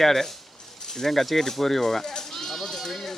ஆடு இதே கச்சி கட்டி பூரி போவேன்.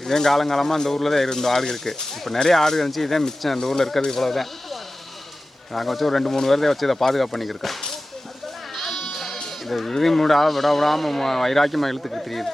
இதே காலங்காலமாக அந்த ஊரில் தான் இருந்த ஆடு இருக்குது இப்போ நிறைய ஆடு இருந்துச்சு இதே மிச்சம் அந்த ஊரில் இருக்கிறது இவ்வளோ தான் நாங்கள் வச்சு ஒரு ரெண்டு மூணு பேர் வச்சு இதை பாதுகாப்பு பண்ணிக்கிருக்கோம் இதை விதி மூட விட விடாமல் வைராக்கியமாக இழுத்துக்கு தெரியுது.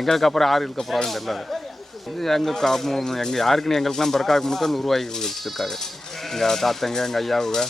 எங்களுக்கு அப்புறம் யார் இழுக்க போகிறாங்கன்னு தெரியல. இது எங்கள் எங்கள் யாருக்குன்னு எங்களுக்குலாம் பிறக்காக முழுக்க வந்து உருவாகி வச்சுருக்காரு. எங்கள் தாத்தங்க எங்கள் ஐயாவுங்க.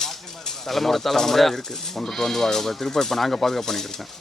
தலைமுறை தலைமுறையாக இருக்குது கொண்டுட்டு வந்து திரும்ப இப்போ நாங்கள் பாதுகாப்பு பண்ணிக்கிருக்கோம்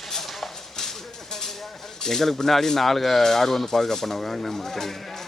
எங்களுக்கு பின்னாடி நாலு ஆடு வந்து பாதுகாப்பு பண்ணவங்க நமக்கு தெரியும்.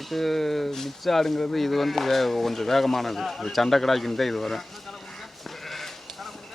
இது மிச்ச ஆடுங்கிறது இது வந்து வே கொஞ்சம் வேகமானது. இது சண்டை கடாய்க்குன்னு தான் இது வரும்.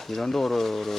இது வந்து ஒரு ஒரு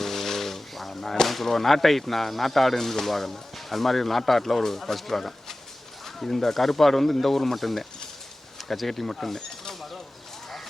நான் என்ன சொல்லுவேன் நாட்டை நா நாட்டாடுன்னு சொல்லுவாங்கல்ல. அது மாதிரி நாட்டாட்டில் ஒரு ஃபஸ்ட் ரகம் இது இந்த கருப்பாடு வந்து இந்த ஊர் மட்டும்தான். கச்சைக்கட்டி மட்டும்தான்.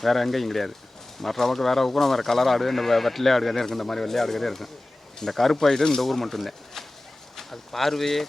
வேறு எங்கேயும் கிடையாது. மற்றவங்க வேறு கூட வேறு கலர் ஆடு இந்த வெ- வெள்ளை இருக்கும் இந்த மாதிரி வெள்ளை இருக்கும் இந்த கருப்பாயிட்டு இந்த ஊர் மட்டும்தான். அது பார்வையே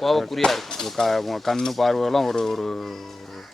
கோவக்குறியா இருக்கும் உங்க கண்ணு பார்வையெல்லாம் ஒரு ஒரு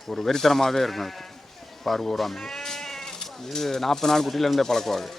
ஒரு- வெறித்தனமாகவே இருக்கும் அதுக்கு பார்வை ஊறாமல் இது நாற்பது நாள் குட்டியிலேருந்தே பழக்குவாங்க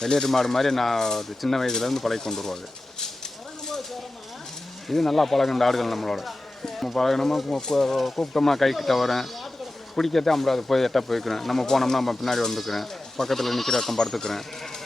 வெளியேற்று மாடு மாதிரி நான் அது சின்ன வயதுலேருந்து பழகி கொண்டு வருவாங்க. இது நல்லா பழகும் ஆடுகள் நம்மளோட. நம்ம பழகணுமா கூப்பிட்டோம்னா கை கிட்ட வரேன் பிடிக்கிறதே நம்மள அதை போய் எட்ட போய்க்கிறேன். நம்ம போனோம்னா நம்ம பின்னாடி வந்துக்கிறேன். பக்கத்தில் நிற்கிற பக்கம் படுத்துக்கிறேன்.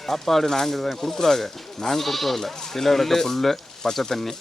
சாப்பாடு நாங்கள் தான். கொடுக்குறாங்க நாங்கள் கொடுக்குறதில்ல. கீழே கிடக்க புல் பச்சை தண்ணி.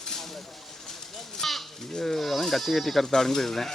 இது அதான் கச்சி கட்டி கருத்தாடுங்கிறது இதுதான்.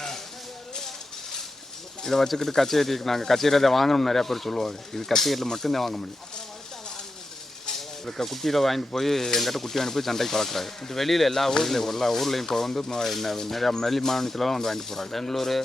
இதை வச்சுக்கிட்டு கச்சி கட்டி நாங்கள் கச்சேரியை வாங்கணும் நிறையா பேர் சொல்லுவாங்க. இது கச்சி கட்டில் மட்டும்தான் வாங்க முடியும். இதுக்கு குட்டியில் வாங்கிட்டு போய் எங்கிட்ட குட்டி வாங்கிட்டு போய் சண்டைக்கு வளர்க்குறாங்க இது வெளியில் எல்லா ஊர்லையும். ஊரில் எல்லா ஊர்லேயும் இப்போ வந்து நிறையா வெளி மாநிலத்துலலாம் வந்து வாங்கிட்டு போகிறாங்க பெங்களூரு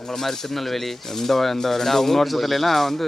உங்களை மாதிரி திருநெல்வேலி. இந்த இந்த ரெண்டு மூணு வருஷத்துலலாம் வந்து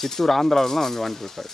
சித்தூர் ஆந்திராவிலாம் வந்து வாங்கிட்டு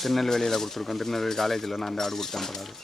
திருநெல்வேலியில் கொடுத்துருக்கோம். திருநெல்வேலி காலேஜில் நான் அந்த ஆடு கொடுத்தேன் போல ஆடு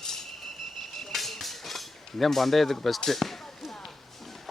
இதே பந்தயத்துக்கு பெஸ்ட்டு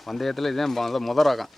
பந்தயத்தில் இதே மொத முத ரகம்.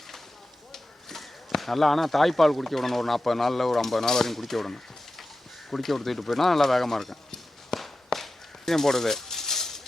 நல்லா ஆனால் தாய்ப்பால் குடிக்க விடணும். ஒரு நாற்பது நாளில் ஒரு ஐம்பது நாள் வரைக்கும் குடிக்க விடணும். குடிக்க கொடுத்துட்டு போயினா நல்லா வேகமாக இருக்கும். இதயம் போடுது.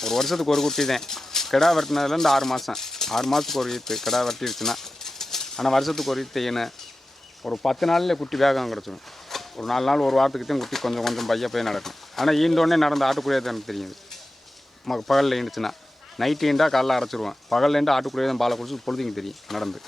ஒரு வருஷத்துக்கு ஒரு குட்டி தான். கிடா வெட்டினதுலேருந்து ஆறு மாதம் ஆறு மாதத்துக்கு ஒரு ஈத்து. கிடா வெட்டிடுச்சுன்னா ஆனால் வருஷத்துக்கு ஒரு ஈத்து ஈனு ஒரு பத்து நாள்லேயே குட்டி வேகம் கிடச்சிடும். ஒரு நாலு நாள் ஒரு வாரத்துக்கு தான் குட்டி கொஞ்சம் கொஞ்சம் பைய போய் நடக்கும். ஆனால் ஈண்டோடனே நடந்த ஆட்டுக்குள்ளே தான் எனக்கு தெரியுது ம பகலில் ஈண்டுச்சுன்னா நைட்டு ஈண்டா காலைல அரைச்சிடுவேன் பகலில் இருந்து ஆட்டுக்குள்ளே தான் பாலை குடிச்சு பொழுதுங்க தெரியும் நடந்து.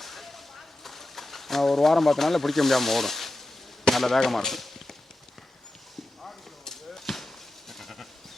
ஆஹ் ஒரு வாரம் பத்து நாளில் பிடிக்க முடியாமல் ஓடும். நல்ல வேகமாக இருக்கும்.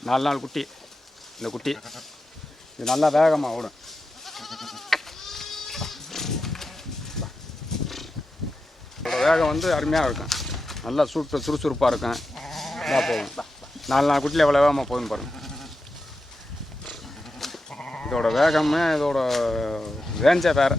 நாலு நாள் குட்டி. இந்த குட்டி. இது நல்லா வேகமாக ஓடும். வேகம் வந்து அருமையாக இருக்கும். நல்லா சூட்டு சுறுசுறுப்பாக இருக்கும். இதாக போகும். நாலு நாள் குட்டியில் எவ்வளோ வேகமாக போகுதுன்னு பாருங்க. இதோட வேகமே இதோட ரேஞ்சே வேறு.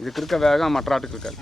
இதுக்கு இருக்க வேகம் மற்ற ஆட்டுக்கு இருக்காது.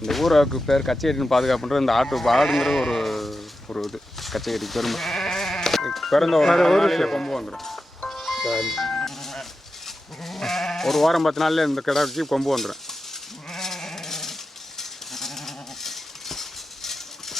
இந்த ஊருக்கு பேர் கச்சேரின்னு பாதுகாப்புன்றது இந்த ஆட்டு ஆடுங்கிறது ஒரு ஒரு இது. கச்சேரி பெருமை. பிறந்த ஒரு கொம்பு வந்துடும் ஒரு வாரம் பத்து நாள்ல இந்த கிடாக்கு கொம்பு வந்துடும்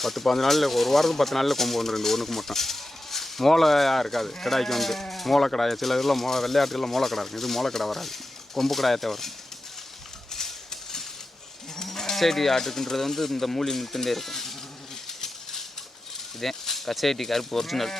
பத்து பதினஞ்சு நாளில் ஒரு வாரத்துக்கு பத்து நாளில் கொம்பு வந்துடும் இந்த ஒன்றுக்கு மட்டும். மோளையாக இருக்காது கிடாய்க்கு வந்து. மோளை கடாயை சில இதில் மோ விளையாட்டுகளில் மோளை கடை இருக்கும். இது மோளை கடை வராது. கொம்பு கடாயத்தை வரும் கச்சைட்டி ஆட்டுக்குன்றது வந்து இந்த மூலி முத்துண்டே இருக்கும். இதே கச்சைட்டி கருப்பு ஒரிஜினல்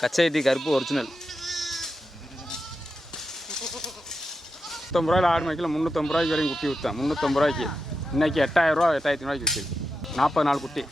கச்சைட்டி கருப்பு ஒரிஜினல் முந்நூற்றம்பது ரூபாயில் ஆடு மேய்க்கல முந்நூற்றம்பது ரூபாய்க்கு வரைக்கும் குட்டி விற்றேன் முந்நூற்றம்பது ரூபாய்க்கு. இன்னைக்கு எட்டாயிரம் ரூபா எட்டாயிரத்தி ரூபாய்க்கு விற்கிது நாற்பது நாள் குட்டி.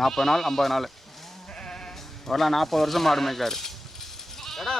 நாற்பது நாள் ஐம்பது நாள். வரலாம் நாற்பது வருஷம் ஆடு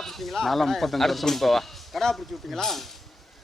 பிடிச்சிங்களா? நல்லா முப்பத்தஞ்சு வருஷம். இப்போ வா கடா பிடிச்சி விட்டீங்களா?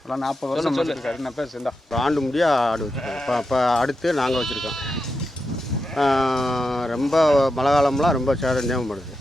வரலாம் நாற்பது வருஷம் மேய்ச்சிருக்காரு. என்ன பேர் சேர்ந்தா ஆண்டு முடியா ஆடு வச்சுருக்கோம் இப்போ இப்போ அடுத்து நாங்கள் வச்சுருக்கோம். ரொம்ப மழை காலம்லாம் ரொம்ப சேதம் தேவைப்படுது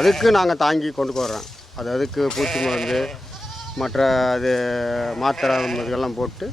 அதுக்கு நாங்கள் தாங்கி கொண்டு போடுறோம் அது அதுக்கு பூச்சி மருந்து மற்ற அது மாத்திரை இதெல்லாம் போட்டு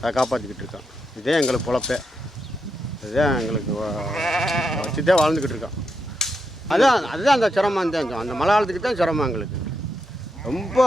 அதை காப்பாற்றிக்கிட்டு இருக்கோம் இதே எங்களுக்கு பொழப்பே. இதுதான் எங்களுக்கு வச்சுதான் வாழ்ந்துக்கிட்டு இருக்கோம் அதுதான் அதுதான் அந்த சிரமம் தான் அந்த மழை காலத்துக்கு தான் சிரமம் எங்களுக்கு. ரொம்ப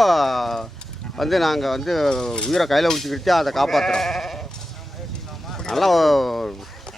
வந்து நாங்கள் வந்து உயிரை கையில் பிடிச்சிக்கிட்டு அதை காப்பாற்றுறோம் நல்லா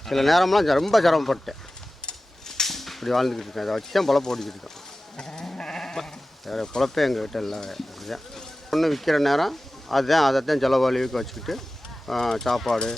சில நேரம்லாம் ரொம்ப சிரமப்பட்டேன். இப்படி வாழ்ந்துக்கிட்டு இருக்கேன். அதை வச்சு தான் பொழப்பு ஓடிக்கிட்டு இருக்கோம். வேறு பொழப்பே கிட்டே இல்லை. அதுதான். ஒன்று விற்கிற நேரம் அதுதான் அதைத்தான் செலவழிவுக்கு வச்சுக்கிட்டு சாப்பாடு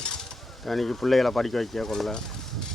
அன்றைக்கி பிள்ளைகளை படிக்க வைக்க கொள்ள.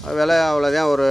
அது விலை அவ்வளோதான் ஒரு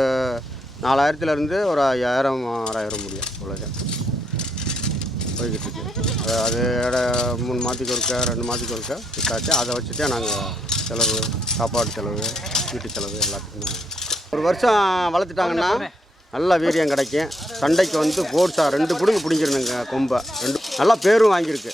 நாலாயிரத்துலேருந்து ஒரு ஐயாயிரம் ஆறாயிரம் முடியும் அவ்வளோதான் போய்கிட்டு இருக்கு அது- இட மூணு மாதத்துக்கு ஒருக்க ரெண்டு மாதத்துக்கு ஒருக்க விற்காச்சு அதை வச்சுட்டே நாங்கள் செலவு சாப்பாடு செலவு வீட்டு செலவு எல்லாத்துக்குமே. ஒரு வருஷம் வளர்த்துட்டாங்கன்னா நல்ல வீரியம் கிடைக்கும். சண்டைக்கு வந்து போர்ஸா ரெண்டு பிடுங்கு பிடிங்கிருந்துங்க கொம்பை. ரெண்டு நல்லா பேரும் வாங்கியிருக்கு.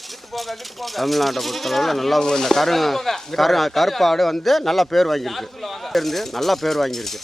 தமிழ்நாட்டை பொறுத்தளவில் நல்லா இந்த கரு கரு கருப்பாடு வந்து நல்லா பேர் வாங்கியிருக்கு. இருந்து நல்லா பேர் வாங்கியிருக்கு.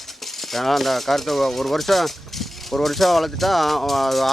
ஏன்னா அந்த கருத்தை ஒரு வருஷம் ஒரு வருஷம் வளர்த்துட்டா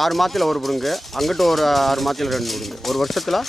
ஆறு மாதத்தில் ஒரு பிடுங்கு. அங்கிட்டு ஒரு ஆறு மாதத்தில் ரெண்டு பிடுங்கு. ஒரு வருஷத்தில்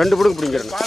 ரெண்டு பிடுங்கு பிடிங்கிடணும்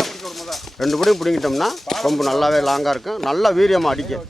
ரெண்டு பிடுங்கு பிடிங்கிட்டோம்னா ரொம்ப நல்லாவே லாங்காக இருக்கும். நல்லா வீரியமாக அடிக்கும்.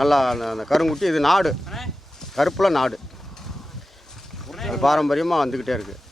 நல்லா அந்த அந்த கருங்குட்டி இது நாடு. கருப்பில் நாடு. அது பாரம்பரியமாக வந்துக்கிட்டே இருக்குது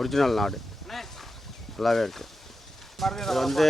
ஒரிஜினல் நாடு. நல்லாவே இருக்குது அது வந்து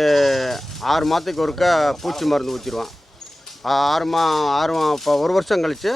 ஆறு மாதத்துக்கு ஒருக்கா பூச்சி மருந்து ஊற்றிடுவான் ஆறு மா ஆறு இப்போ ஒரு வருஷம் கழித்து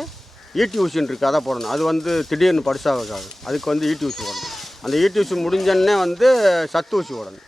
ஈட்டி ஊசின்னு இருக்குது அதை போடணும். அது வந்து திடீர்னு படுசாகாது. அதுக்கு வந்து ஈட்டி ஊசி போடணும். அந்த ஈட்டி ஊசி முடிஞ்சோடனே வந்து சத்து ஊசி போடணும்.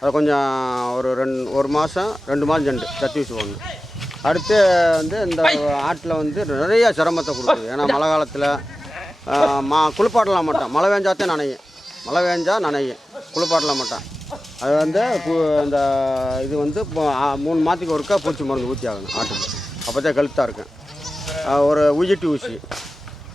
அது கொஞ்சம் ஒரு ரெண்டு ஒரு மாதம் ரெண்டு மாதம் செண்டு சத்து ஊசி போடணும். அடுத்து வந்து இந்த ஆட்டில் வந்து நிறைய சிரமத்தை கொடுக்குது. ஏன்னா மழை காலத்தில் மா குளிப்பாட்டலாம் மாட்டான். மழை பெஞ்சாத்தே நனையும். மழை பெஞ்சா நனையும். குளிப்பாட்டலாம் மாட்டான். அது வந்து இந்த இது வந்து மூணு மாதத்துக்கு ஒருக்கா பூச்சி மருந்து ஊற்றி ஆகணும் ஆட்டுக்கு அப்போ தான் கழுத்தாக இருக்கும் ஒரு உயிட்டி ஊசி.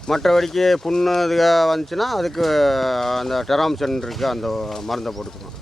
மற்றபடிக்கு புண்ணு இது வந்துச்சுன்னா அதுக்கு அந்த டெராம்சன் இருக்குது அந்த மருந்தை போட்டுக்கணும்.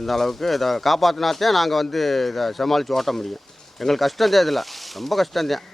இந்த அளவுக்கு இதை காப்பாற்றினாத்தே நாங்கள் வந்து இதை சமாளித்து ஓட்ட முடியும். எங்களுக்கு கஷ்டம்தான் இதில். ரொம்ப கஷ்டம்தான்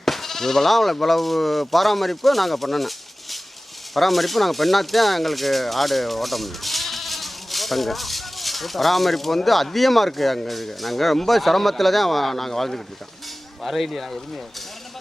இதெல்லாம் இவ்வளவு பராமரிப்பு நாங்கள் பண்ணணும். பராமரிப்பு நாங்கள் பண்ணாதான் எங்களுக்கு ஆடு ஓட்ட முடியும். தங்க பராமரிப்பு வந்து அதிகமாக இருக்குது எங்கள் இதுக்கு. நாங்கள் ரொம்ப சிரமத்தில் தான் நாங்கள் வாழ்ந்துக்கிட்டு இருக்கோம்.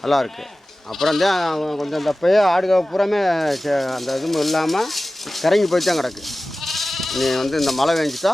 நல்லா இருக்குது அப்புறம் தான் கொஞ்சம் இந்த பைய ஆடுக பூராமே அந்த இதுவும் இல்லாமல் கரங்கி போய் தான் கிடக்கு. நீ வந்து இந்த மழை பெஞ்சிட்டா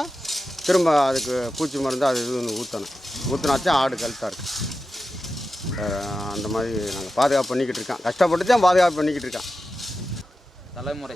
திரும்ப அதுக்கு பூச்சி மருந்து அது இதுன்னு ஊற்றணும் ஊற்றினாச்சும் ஆடு கழுத்தாக இருக்கு. அஹ் அந்த மாதிரி நாங்கள் பாதுகாப்பு பண்ணிக்கிட்டு இருக்கோம். கஷ்டப்பட்டு தான் பாதுகாப்பு பண்ணிக்கிட்டு இருக்கோம். தலைமுறை.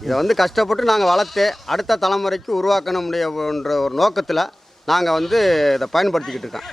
இதை வந்து கஷ்டப்பட்டு நாங்கள் வளர்த்து அடுத்த தலைமுறைக்கு உருவாக்கணும் முடியன்ற ஒரு நோக்கத்தில் நாங்கள் வந்து இதை பயன்படுத்திக்கிட்டு இருக்கோம்.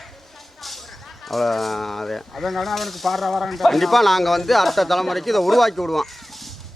அவ்வளோ அதே. கண்டிப்பாக நாங்கள் வந்து அடுத்த தலைமுறைக்கு இதை உருவாக்கி விடுவோம்.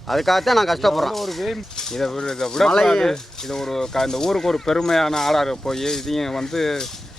அதுக்காகத்தான் நான் கஷ்டப்படுறோம். ஒரு வேம் இதை விட- இதை விடக்கூடாது. இது ஒரு இந்த ஊருக்கு ஒரு பெருமையான ஆளாக போய் இதையும் வந்து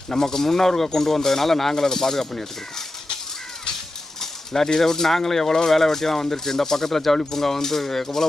நமக்கு முன்னோர்கள் கொண்டு வந்ததுனால நாங்களும் அதை பாதுகாப்பு பண்ணி வச்சுருக்கோம் இல்லாட்டி இதை விட்டு நாங்களும் எவ்வளோ வேலை வெட்டிலாம் வந்துருச்சு. இந்த பக்கத்தில் ஜவுளி பூங்கா வந்து எவ்வளோ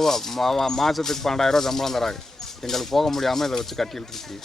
மாதத்துக்கு பன்னெண்டாயிரம் சம்பளம் தராங்க. எங்களுக்கு போக முடியாமல் இதை வச்சு கட்டி இழுத்துட்டு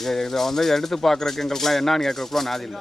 இதை இதை வந்து எடுத்து பார்க்குறக்கு எங்களுக்குலாம் என்னன்னு கேட்குறக்குள்ள நாதி இல்லை.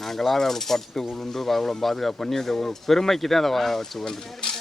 நாங்களாக அவ்வளோ பட்டு உளுந்து அவ்வளோ பாதுகாப்பு பண்ணி இதை ஒரு பெருமைக்கு தான் வ- வச்சு வந்துருக்கோம்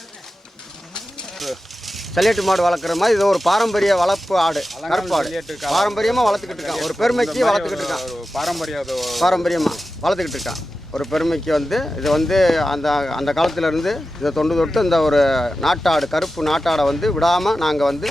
சல்லியட்டு மாடு வளர்க்குற மாதிரி இது ஒரு பாரம்பரிய வளர்ப்பு ஆடு கருப்பு ஆடு சல்லியட்டு கா- பாரம்பரியமாக வளர்த்துக்கிட்டு இருக்கான். ஒரு பெருமைக்கு வளர்த்துக்கிட்டு இருக்கான். ஒரு பாரம்பரிய பாரம்பரியமாக வளர்த்துக்கிட்டு இருக்கான். ஒரு பெருமைக்கு வந்து இது வந்து அந்த அந்த காலத்துல இருந்து இதை தொண்டு தொட்டு இந்த ஒரு நாட்டாடு கருப்பு நாட்டாடை வந்து விடாமல் நாங்கள் வந்து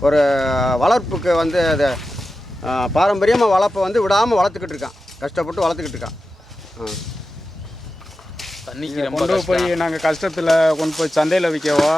ஒரு வளர்ப்புக்கு வந்து அதை பாரம்பரியமாக வளர்ப்பை வந்து விடாமல் வளர்த்துக்கிட்டு இருக்கான். கஷ்டப்பட்டு வளர்த்துக்கிட்டு இருக்கான். தண்ணிக்கு ரொம்ப கொண்டு போய் நாங்கள் கஷ்டத்தில் கொண்டு போய் சந்தையில் விற்கவோ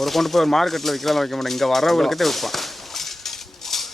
ஒரு கொண்டு போய் மார்க்கெட்டில் விற்கலாம் வைக்க மாட்டோம் இங்கே வர்றவங்களுக்கிட்டே விற்போம்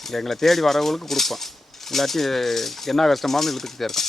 இங்கே எங்களை தேடி வரவங்களுக்கு கொடுப்போம் இல்லாட்டி என்ன கஷ்டமாக இழுத்துக்கிட்டே இருக்கும்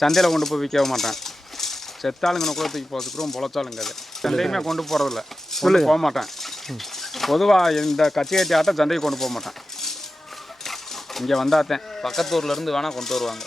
சந்தையில் கொண்டு போய் விற்க மாட்டேன். செத்தாளுங்க கூட தூக்கி போகிறதுக்கும் பொழைச்சாளுங்க அது. சந்தையுமே கொண்டு போகிறதில்ல கொண்டு போக மாட்டேன். பொதுவாக இந்த கச்சி கட்டி ஆட்டம் சந்தைக்கு கொண்டு போக மாட்டேன். இங்கே வந்தாத்தேன். பக்கத்து ஊர்ல இருந்து வேணா கொண்டு வருவாங்க.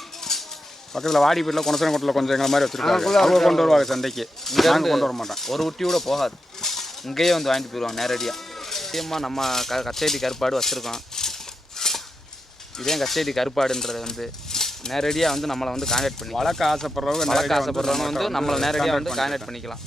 பக்கத்தில் வாடிப்பேட்டில் குணசனக்கோட்டில் கொஞ்சம் எங்களை மாதிரி வச்சுருக்காங்க. அவங்க கொண்டு வருவாங்க சந்தைக்கு. நாங்கள் கொண்டு வர மாட்டோம். ஒரு உட்டி கூட போகாது. இங்கேயே வந்து வாங்கிட்டு போயிடுவாங்க நேரடியாக நிச்சயமாக நம்ம க கச்சேரி கருப்பாடு வச்சுருக்கோம். இதே கச்சேரி கருப்பாடுன்றது வந்து நேரடியாக வந்து நம்மளை வந்து கான்டாக்ட் பண்ணி வளர்க்க ஆசைப்படுறவங்க நேரடியா ஆசைப்படுறவங்க வந்து நம்மளை நேரடியாக வந்து கான்டாக்ட் பண்ணிக்கலாம்.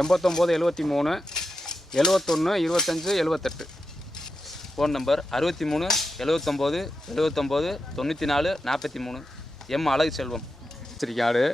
எண்பத்தொம்போது எழுபத்தி மூணு எழுவத்தொன்று இருபத்தஞ்சு எழுபத்தெட்டு ஃபோன் நம்பர் அறுபத்தி மூணு எழுவத்தொம்போது எழுவத்தொம்போது தொண்ணூற்றி நாலு நாற்பத்தி மூணு எம் அழகு செல்வம் வச்சிருக்காரு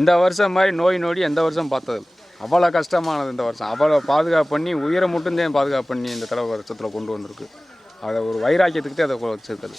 இந்த வருஷம் மாதிரி நோய் நொடி எந்த வருஷம் பார்த்தது? அவ்வளோ கஷ்டமானது இந்த வருஷம். அவ்வளோ பாதுகாப்பு பண்ணி உயிரை மட்டும்தான் பாதுகாப்பு பண்ணி இந்த தடவை வருஷத்தில் கொண்டு வந்திருக்கு. அதை ஒரு வைராக்கியத்துக்கிட்டே அதை வச்சுருக்குது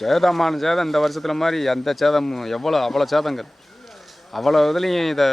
சேதமான சேதம் இந்த வருஷத்தில் மாதிரி எந்த சேதமும் எவ்வளோ அவ்வளோ சேதங்கள். அவ்வளோ இதுலேயும் இதை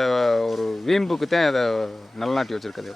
ஒரு வீம்புக்கு தான் இதை நிலநாட்டி வச்சுருக்குது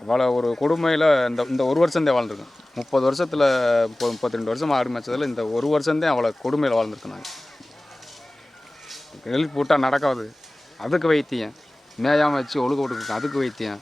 அவ்வளோ ஒரு கொடுமையில் இந்த இந்த ஒரு வருஷம் தான் வாழ்ந்துருக்கேன் முப்பது வருஷத்தில் முப்பது முப்பத்தி ரெண்டு வருஷம் ஆடு இந்த ஒரு வருஷம்தான் அவ்வளோ கொடுமையில் வாழ்ந்துருக்கேன் நாங்கள் எழுப்பி போட்டால் நடக்காது. அதுக்கு வைத்தியம். மேயாமல் வச்சு ஒழுக்க விட்டுருக்கேன் அதுக்கு வைத்தியம்.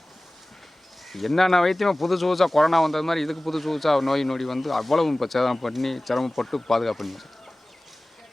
என்னென்ன வைத்தியமோ புது புதுசாக கொரோனா வந்தது மாதிரி இதுக்கு புது புதுசாக நோய் நொடி வந்து அவ்வளவு இப்போ சேதம் பண்ணி சிரமப்பட்டு பாதுகாப்பு பண்ணி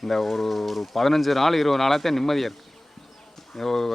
இந்த ஒரு ஒரு பதினஞ்சு நாள் இருபது நாளாகத்தான் நிம்மதியாக இருக்குது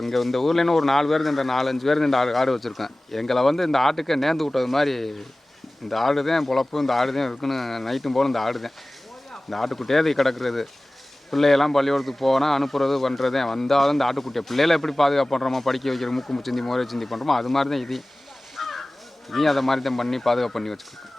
இங்கே இந்த ஊர்லேன்னு ஒரு நாலு பேர் இந்த நாலஞ்சு பேர் இந்த ஆடு ஆடு வச்சுருக்கேன். எங்களை வந்து இந்த ஆட்டுக்கு நேர்ந்து விட்டது மாதிரி இந்த ஆடு தான் பொழப்பு இந்த ஆடு தான் இருக்குன்னு நைட்டும் போல இந்த ஆடு தான் இந்த ஆட்டுக்குட்டியே கிடக்கிறது. பிள்ளையெல்லாம் பள்ளிக்கூடத்துக்கு போனால் அனுப்புறது பண்ணுறது வந்தாலும் இந்த ஆட்டுக்குட்டியை பிள்ளைகளை எப்படி பாதுகாப்பு பண்ணுறோமோ படிக்க வைக்கிற மூக்கு முச்சந்தி மோரை சிந்தி பண்ணுறோமோ அது மாதிரி தான் இது இதையும் அதை மாதிரி தான் பண்ணி பாதுகாப்பு பண்ணி வச்சுக்கோங்க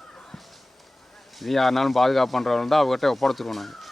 இது யாருனாலும் பாதுகாப்பு பண்ணுறவங்க தான் அவங்ககிட்ட ஒப்படைச்சிருவோம் நாங்கள்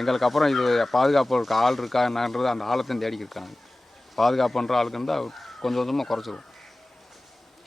எங்களுக்கு அப்புறம் இது பாதுகாப்பு இருக்க ஆள் இருக்கா என்னன்றது அந்த ஆழத்தையும் தேடிக்கிருக்காங்க இருக்காங்க. பாதுகாப்பு பண்ணுற ஆளுக்கு இருந்தால் கொஞ்சம் கொஞ்சமாக குறைச்சிருவோம்.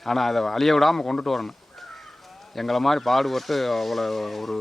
ஆனால் அதை அழிய விடாமல் கொண்டுட்டு வரணும். எங்களை மாதிரி பாடுபட்டு அவ்வளோ ஒரு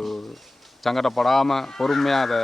சங்கடப்படாமல் பொறுமையாக அதை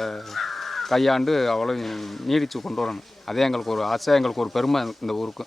கையாண்டு அவ்வளோ நீடித்து கொண்டு வரணும். அதே எங்களுக்கு ஒரு ஆசை எங்களுக்கு ஒரு பெருமை இந்த ஊருக்கு.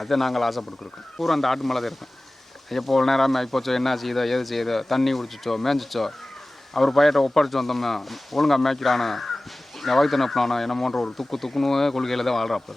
அதை நாங்கள் ஆசைப்பட்டுருக்கோம் பூரா அந்த ஆட்டு மலை தான் எப்போ நேரம் ஆகிப்போச்சோ என்ன செய்யுதோ ஏது செய்யுதோ தண்ணி குடிச்சிச்சோ மேய்ஞ்சிச்சோ அவர் பையட்ட ஒப்படைச்சு வந்தோம்னா ஒழுங்காக மேய்க்கிறானா இந்த வகுத்து நப்பினானா என்னமோன்ற ஒரு துக்கு துக்குன்னு கொள்கையில் தான் வாழ்கிறாப்பு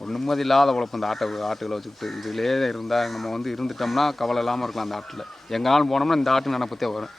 ஒரு நிம்மதி இல்லாத உழைப்பு இந்த ஆட்டை ஆட்டுகளை வச்சுக்கிட்டு இதுலேயே இருந்தால் நம்ம வந்து இருந்துட்டோம்னா கவலை இல்லாமல் இருக்கலாம் அந்த ஆட்டில். எங்கேனாலும் போனோம்னா இந்த ஆட்டு நினப்பத்தே வரும்.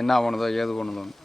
என்ன பண்ணுதோ ஏது பண்ணுதோன்னு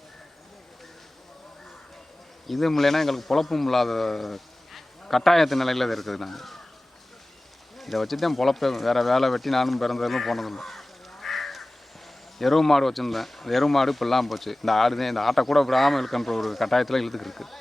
இது இல்லைன்னா எங்களுக்கு பொழப்பும் இல்லாத கட்டாயத்து நிலையில் அது இருக்குது நாங்கள் இதை வச்சு தான் பொழப்பேன் வேறு வேலை வெட்டி நானும் பிறந்ததும் போனதில்லை எருவு மாடு வச்சுருந்தேன். அந்த எருவு மாடு இப்போ இல்லாமல் போச்சு. இந்த ஆடு தான் இந்த ஆட்டை கூட விடாமல் இழுக்கின்ற ஒரு கட்டாயத்தில் இழுத்துக்கு இருக்குது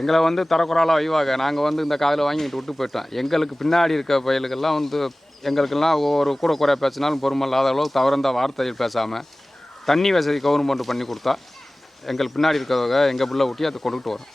எங்களை வந்து தரக்குறாலாக வைவாக. நாங்கள் வந்து இந்த காதில் வாங்கிட்டு விட்டு போயிட்டோம். எங்களுக்கு பின்னாடி இருக்க பயலுக்கெல்லாம் வந்து எங்களுக்கெல்லாம் ஒவ்வொரு கூட குறைய பேசினாலும் பொறுமை இல்லாத அளவுக்கு தவறந்த வார்த்தைகள் பேசாமல் தண்ணி வசதி கவர்மெண்ட் பண்ணி கொடுத்தா எங்கள் பின்னாடி இருக்கிறவங்க எங்கள் பிள்ளை ஊட்டி அதை கொண்டுகிட்டு வரோம்.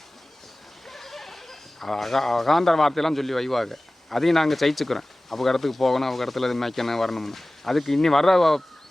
அகா அகாந்த வார்த்தையெல்லாம் சொல்லி வைவாங்க. அதையும் நாங்கள் ஜெயிச்சுக்கிறோம். அவங்க இடத்துக்கு போகணும் அவங்க இடத்துல இது மேய்க்கணும் வரணும்னு. அதுக்கு இன்னி வர்ற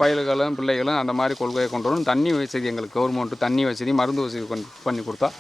பயல்களும் பிள்ளைகளும் அந்த மாதிரி கொள்கையை கொண்டு வரணும். தண்ணி வசதி எங்களுக்கு கவர்மெண்ட்டு தண்ணி வசதி மருந்து வசதி கொண்டு பண்ணி கொடுத்தா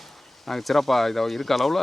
நாங்கள் சிறப்பாக இதை இருக்க அளவில்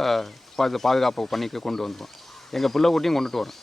பாது பாதுகாப்பு பண்ணிக்க கொண்டு வந்துடுவோம் எங்கள் பிள்ளை கூட்டியும் கொண்டுட்டு வரோம்.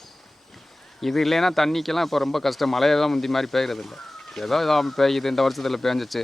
இது இல்லைன்னா தண்ணிக்கெல்லாம் இப்போ ரொம்ப கஷ்டம். மழையெல்லாம் முந்தி மாதிரி பெய்கிறதில்ல இல்லை ஏதோ இதாக பெய்யுது இந்த வருஷத்தில் பேஞ்சிச்சு.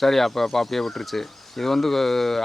சரி அப்போ அப்போ அப்படியே விட்டுருச்சு. இது வந்து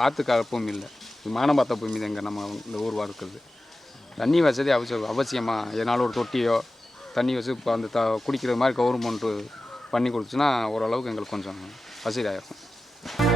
ஆற்றுக்கால பூமி இல்லை. இது பார்த்த பூமி தான் இங்கே நம்ம இந்த ஊர்வா இருக்கிறது தண்ணி வசதி அவசியம்? அவசியமாக என்னால் ஒரு தொட்டியோ தண்ணி வச்சு இப்போ அந்த த குடிக்கிற மாதிரி கவர்மெண்ட்டு பண்ணி கொடுத்துச்சுன்னா ஓரளவுக்கு எங்களுக்கு கொஞ்சம் வசதியாக இருக்கும்.